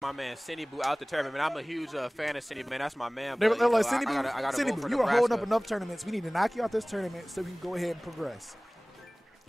my man Cindy Boo out the tournament. Man, I'm a huge uh, fan of Cindy, man. That's my man. They're, they're you like, Cindy I, I I gotta Cindy Boo, you are holding up enough tournaments. We need to knock you out this tournament so we can go ahead and progress.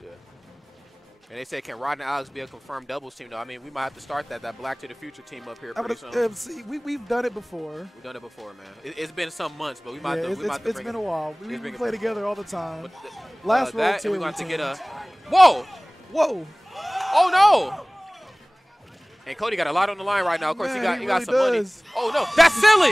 Yeah. And they say, can Rod and Alex be a confirmed doubles team? though? I mean, we might have to start that that Black to the Future team up here pretty soon. uh, see, we, we've done it before. We've done it before, man. It, it's been some months, but we Yeah, might. have to, it's, we might it's, bring been a while. We, It's we play together all the time. But the- Last uh, and we're going to get a. Whoa! Whoa! Oh no! And Cody got a lot on the line right now. Of course, he got he he got really some money. Oh no, that's silly!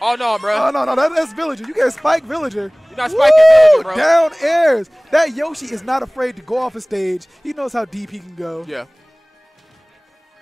Oh no, bro. Oh, no, no, that, that's Villager. You can't spike Villager. You're not spiking Woo! Villager, bro. Down airs. That Yoshi is not afraid to go off a stage. He knows how deep he can go. Yeah.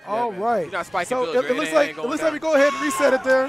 All man. right. You're not spiking so Villager. it, it looks like it looks down. like we go ahead and reset it there.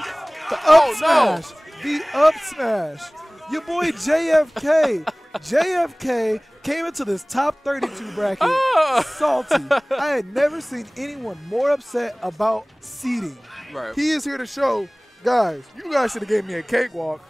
The up Oh, no. smash. The up smash. Your boy JFK. JFK came into this top 32 bracket Ah. salty. I had never seen anyone more upset about seeding. Right. He is here to show, guys, you guys should have gave me a cakewalk.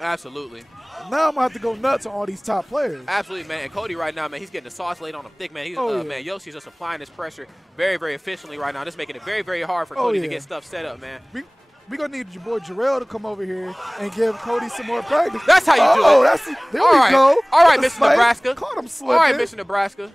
Absolutely. Now I'm going to have to go nuts on all these top players. Absolutely, man. And Cody right now, man, he's getting the sauce laid on him thick, man. He's, Oh, uh, yeah. man, Yoshi's just applying this pressure very, very efficiently right now. This making it very, very hard for Oh, Cody to get stuff set up, man. We we gonna need your boy Jarrell to come over here and give Cody some more practice. That's how you do oh, it. that's there All we right. go. All right, Mr. Nebraska. Caught him All slipping. right, Mr. Nebraska.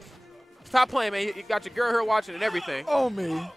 Stop playing, man. You- got your girl here watching and everything. Oh me.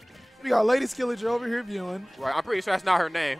We got Lady Skillager over here viewing. Right. I'm pretty sure that's not her name.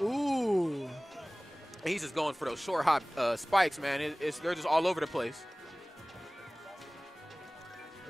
Ooh. He's just going for those short hop uh, spikes, man. It, it's they're just all over the place.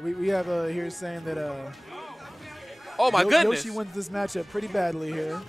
We, we have uh, here saying that uh, Oh my Yo- goodness! Yoshi wins this matchup pretty badly here.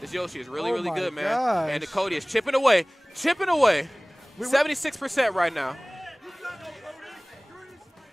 This Yoshi is really, Oh really good, man. gosh. And the Cody is chipping away, chipping away. We- we- 76% right now.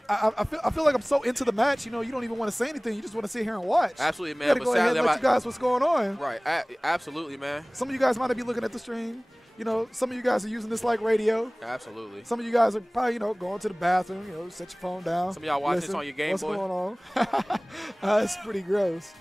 I, I- I feel I feel like I'm so into the match. You know, you don't even want to say anything. You just want to sit here and watch. Absolutely, You man. gotta But go ahead and let you guys what's going on. Right. A- absolutely, man. Some of you guys might be looking at the stream. You know, some of you guys are using this like radio. Absolutely. Some of you guys are probably, you know, going to the bathroom, you know, set your phone down. Some of y'all watching this on your Game what's Boy. going on? uh, it's pretty gross.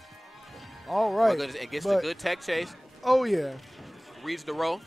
All right. It gets but- the good tech chase, Oh, yeah. reads the row.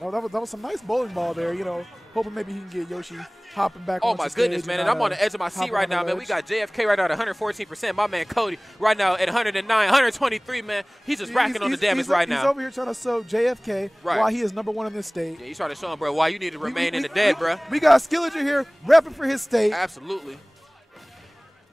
Oh, that, was, that was some nice bowling ball there, you know, hoping maybe he can get Yoshi hopping back Oh my goodness, man! And I'm on uh, the edge of my seat right now, man. We got JFK right now at 114 percent. My man Cody right now at 109, 123, man. He's just He's- racking on the he's- damage he's- right He's now. over here trying to show JFK Right. why he is number one in this state. Yeah, he's trying to show him, bro, why you need to remain we- in the we- dead, we, bro. We got Skillager here repping for his state. Absolutely.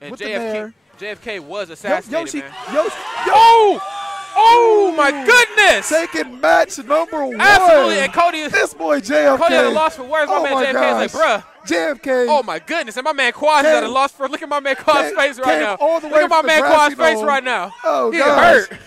And With JFK. JFK was Yo- assassinated, Yoshi, man. Yoshi, Oh! Oh my goodness! taking match number one. Absolutely, and Cody is This boy JFK. Cody at a loss for words. My oh man my JFK gosh. is like, bruh. JFK. Oh my goodness! And my man Quaz is at a loss for. Look at my man came- face right now. all the way Look at my man Quaz's face right now. Oh, he gosh. hurt.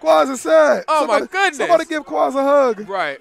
Quaz is sad. Oh, my goodness. Somebody give Quaz a hug. Right.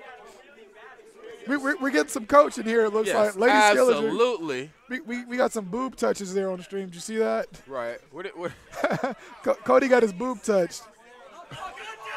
We, we, we're getting some coaching here. It looks Yes. like Lady absolutely. We, we, we got some boob touches there on the stream. Did you see that? Right. What? What? Cody got his boob touched.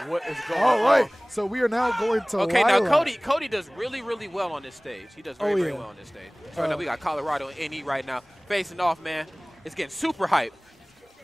What is going All on? right. So we are now going to Okay, now Cody Cody does really, really well on this stage. He does very, Oh, very well on this stage. So Uh, now we got Colorado and NE right now facing off, man. It's getting super hype.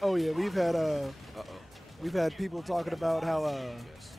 Oh yeah, we've had uh, Uh-oh. we've had people talking about how uh,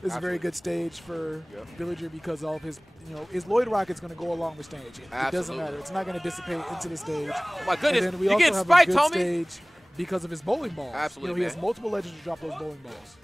this is a very good stage for Yep. Villager because all of his, you know, his Lloid Rocket's going to go along the stage. It, it doesn't matter. It's not going to dissipate into the stage. Oh my goodness, And then we you also getting have spiked, a good homie? stage because of his bowling balls. Absolutely, You know, he has multiple legends to drop those bowling balls.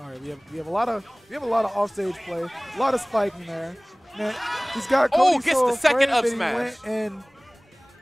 All right, we have we have a lot of we have a lot of offstage play, a lot of spiking there. Man, he's got Oh, Cody gets so the second up he smash. went and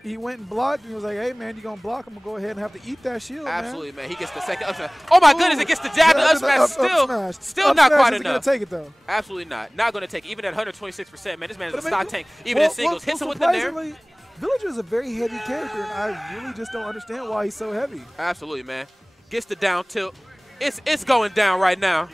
he went and blocked. And he was like, "Hey man, you gonna block? I'm gonna go ahead and have to eat that shield." Absolutely, man. He gets the second up smash. Oh my goodness, it gets the jab, the up to smash. up- Still, smash. still Up not smash quite enough. Gonna take it though. Absolutely not. Not going to take It. even at 126%. Man, this man is But a I mean, stock tank. Even well, in singles, well, hits him with the nair. surprisingly, Villager is a very heavy character, and I really just don't understand why he's so heavy. Absolutely, man. Gets the down tilt. It's it's going down right now.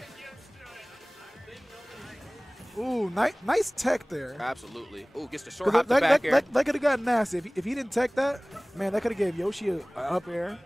Ooh, nice, nice tech there. Absolutely. Ooh, gets the short hop that, to that, back that, air. that, that could have gotten nasty. If he, if he didn't tech that, man, that could have gave Yoshi a, a up air.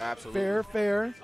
Absolutely. Fair, fair.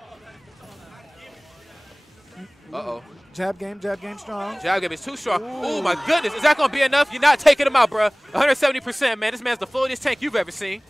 Uh-oh. Jab game, jab game strong. Jab game is too strong. Ooh. Ooh, my goodness. Is that going to be enough? You're not taking him out, bro. 170%, man. This man's the floatiest tank you've ever seen.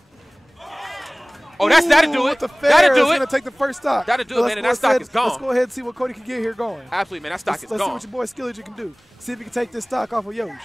Oh, that's that'll do it. with The fair That'll do it. gonna take the first stock. That'll do So it, man, and that stock ahead- is gone. Let's go ahead and see what Cody can get here going. Absolutely, man. That stock Let's, is let's see what your boy Skillage can do. See if he can take this stock off of Yosh.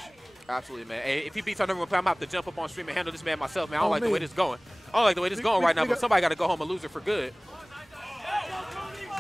Absolutely, man. Hey, if he beats our number one player, I'm gonna have to jump up on stream and handle this man myself, man. I don't Oh, like the way this is going. I don't like the way this is going we- right now, but somebody got to go home a loser for good.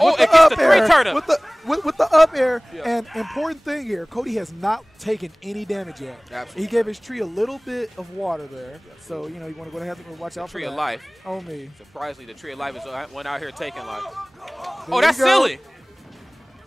Oh, With it gets the air, turn up. With the, with, with the up air. Yeah. And important thing here, Cody has not taken any damage yet. Absolutely. He gave his tree a little bit of water there. So, you know, you want to go ahead and watch out Tree for of life. Oh, me. Surprisingly, the tree of life is one out here taking life. There Oh, that's go. silly.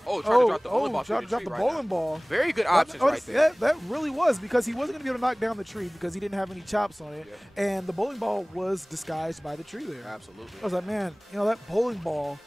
Oh, trying to Oh, drop the bowling oh, ball drop, the drop the right bowling now. ball. Very good That- options oh, right there. That, that really was because he wasn't going to be able to knock down the tree because he didn't have any chops on it. And the bowling ball was disguised by the tree there. Absolutely. I was like, man, you know, that bowling ball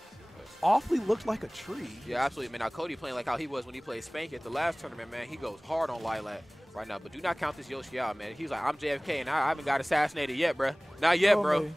awfully looked like a tree. Yeah, absolutely, man. Now Cody playing like how he was when he played Spank at the last tournament, man. He goes hard on Lylat right now. But do not count this Yoshi out, man. He's like, I'm JFK, and I, I haven't got assassinated yet, bro. Not yet, Oh, bro. man.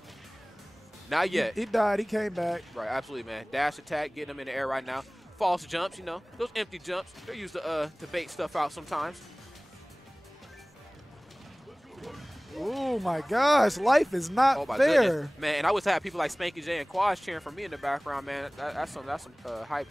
Not He- yet. He, died. He came back. Right, absolutely, man. Dash attack, getting him in the air right now. False jumps, you know, those empty jumps. They're used to uh to bait stuff out sometimes. Oh my gosh, life is not Oh fair. goodness, man! And I always have people like Spanky J and Quaz cheering for me in the background, man. That, that's some that's some uh, hype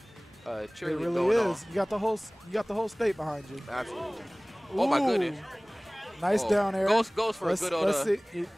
uh, It really is. You got the whole you got the whole state behind you. on. Absolutely. Oh my goodness. Nice Oh, down air. Goes goes for let's, a good old. let's Uh, see. It-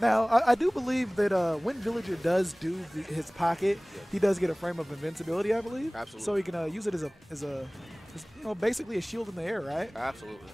now, I, I do believe that uh, when Villager does do the, his pocket, he does get a frame of invincibility, I believe. Absolutely. So he can uh, use it as a as a as, you know basically a shield in the air, right? absolutely.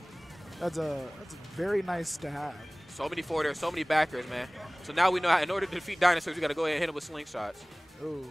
That's a that's very nice to have. So many forwarders, so many backers, man. So now we know how, in order to defeat dinosaurs, we got to go ahead and hit them with slingshots. Ooh,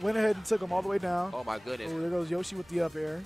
went ahead and took him all the way down. Oh my goodness. Oh, there goes Yoshi with the up air.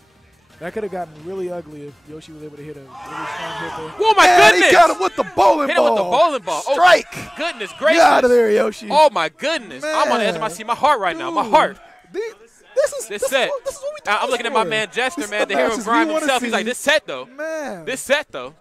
That could have gotten really ugly if Yoshi was able to hit a really strong hit there. Oh my and goodness! he got him with the bowling Hit him with the bowling ball. Oh, Strike! Goodness Get out of there, Yoshi. Oh my goodness! I'm on the edge of my seat. My heart right now. My heart. the- This is This this, set. Is this is what we do I- I'm looking at my man Jester, This man, the hero Grime himself. He's like, this set though. man. This set though.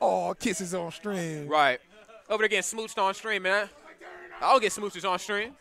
oh kisses on stream. Right. Over there getting smooched on stream, man. I don't get smooches on stream.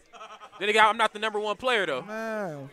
Then again, I'm not the number one player though. Man,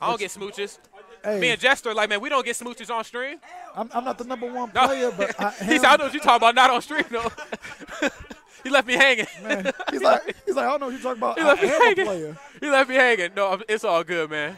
I don't get smooches. hey, Me and Jester, like, man, we don't get smooches on stream. I'm, I'm not the number one No. player, but I he said, I know what you're talking about, not on stream though. he left me hanging. man. He's like, he's like, I don't know what you're talking about. He I left me am a hanging. player. He left me hanging. No, it's all good, man.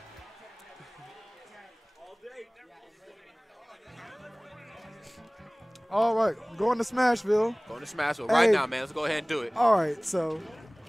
All right, going to Smashville. Going to Smashville right Hey. now, man. Let's go ahead and do it. All right, so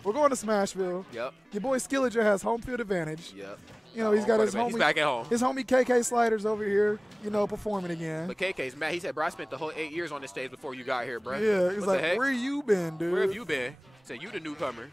we're going to Smashville. Yep. Your boy Skillager has home field advantage. Yep. You know, he's got his homie. He's back at home. his homie KK Sliders over here. You know, performing again. But KK's mad. He said, bro, I spent the whole eight years on this stage before you got here, bro. Yeah, he's like, where you been, dude? Where have you been? Said you the newcomer.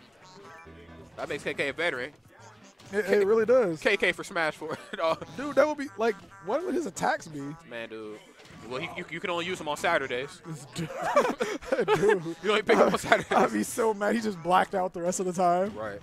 That makes KK a veteran. It, it really does. KK for Smash for oh, Dude, that would be like, what would his attacks be? man, dude. Well, he, you, you can only use him on Saturdays. dude, You only pick him on Saturdays. I'd be so mad. He just blacked out the rest of the time. Right.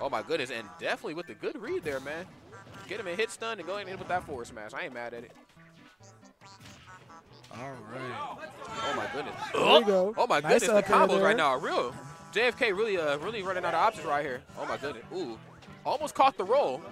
Oh my goodness, and definitely with the good read there, man. Get him in hit stun and go ahead and hit with that forward smash. I ain't mad at it. All right. Oh my goodness. There you go. Oh my Nice goodness, the up combos right now are real. JFK really, uh, really running out of options right here. Oh my goodness. Ooh, almost caught the roll.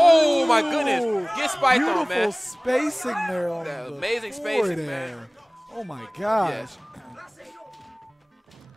Oh my goodness. Get spiked Beautiful on, man. spacing there on That the amazing spacing, air. man. Oh my gosh. Yes.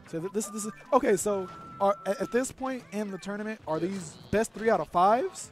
So th- this this is okay. So are, at, this point in the tournament, are these best three out of fives?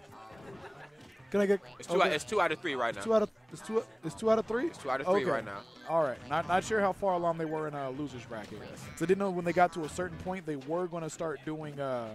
Can I get? It's two, okay. out, it's two out of three right now. two out of it's two it's two out of three. It's two out of three Okay. right now. All right, not not sure how far along they were in a losers bracket. So I didn't know when they got to a certain point they were going to start doing uh,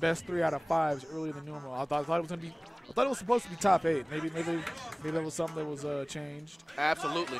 best three out of fives earlier than normal. I thought, I thought it was going to be. I thought it was supposed to be top eight. Maybe maybe maybe that was something that was uh, changed. Absolutely.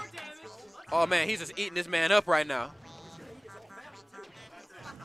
Oh man, he's just eating this man up right now.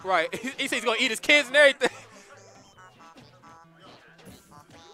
Right. He, he says he's gonna eat his kids and everything.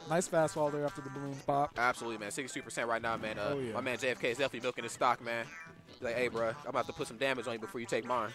Nice fastball there after the balloon pop. Absolutely, man. 62% right now, man. Uh, Oh, yeah. My man JFK is definitely milking his stock, man. He's like, hey, bro, I'm about to put some damage on you before you take mine.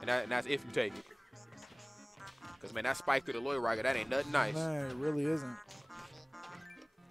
And, that, and that's if you take it. Because, man, that spike through the Lloid Rocket, that ain't nothing nice. Man, it really isn't.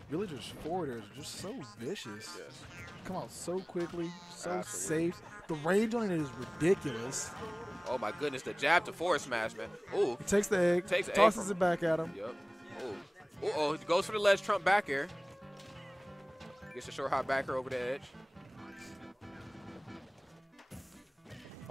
Villagers forwarders are just so vicious. Yes. Come out so quickly, so Absolutely. safe. The range on it is ridiculous. Oh, my goodness. The jab to forward smash, man. Ooh. He takes the egg, Takes the egg tosses from- it back at him. Yep. Ooh. Uh-oh. He goes for the ledge trump back air. Gets a short hop backer over the edge.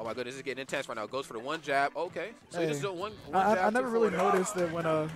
Oh my goodness, this is getting intense right now. Goes for the one jab. Okay. So Hey, he just doing one, one I, jab I never really forward. noticed that when uh.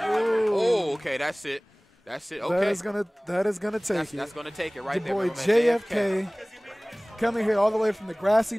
Oh, okay. That's it. That's it. Okay. is gonna that is gonna take That's, it. that's going to take it right Your there. boy JFK coming here all the way from the grassy